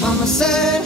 Mama said,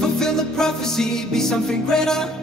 fulfill the prophecy, be something greater.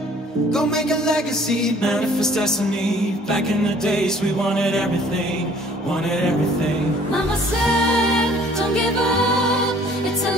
Go make a legacy, manifest destiny. Back in the days, we wanted everything, wanted everything. Mama said, don't give up, it's a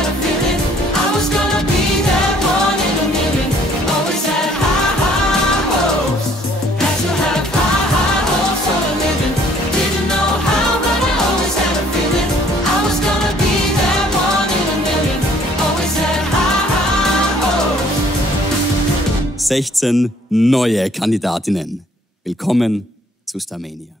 16 neue Kandidatinnen. Willkommen zu Starmania.